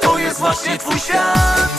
To jest właśnie twój świat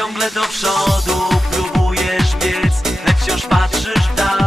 ciągle do przodu, próbujesz biec Lecz wciąż patrzysz w dal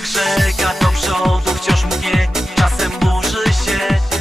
jak rzeka do przodu wciąż mgnie. Czasem burzy się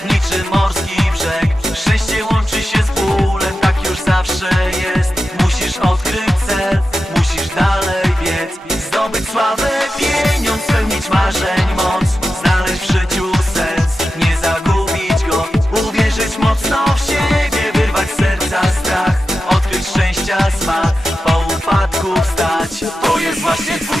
niczym morski brzeg. Szczęście łączy się z bólem, tak już zawsze jest. Musisz odkryć cel, musisz dalej biec. Zdobyć sławę, pieniądz, spełnić marzeń moc. Znaleźć w życiu sens, nie zagubić go. Uwierzyć mocno w siebie, wyrwać z serca strach. Odkryć szczęścia smak, po upadku wstać. To jest właśnie twój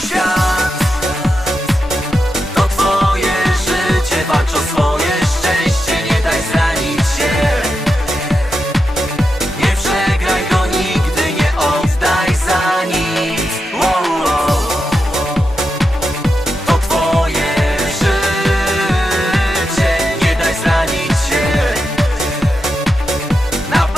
świat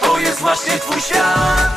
To jest właśnie twój świat.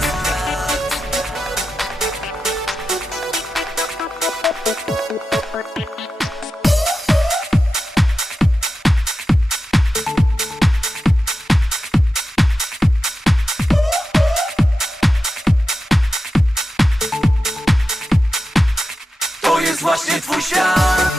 To jest właśnie twój świat.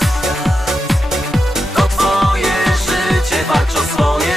To twoje życie, walcz o swoje.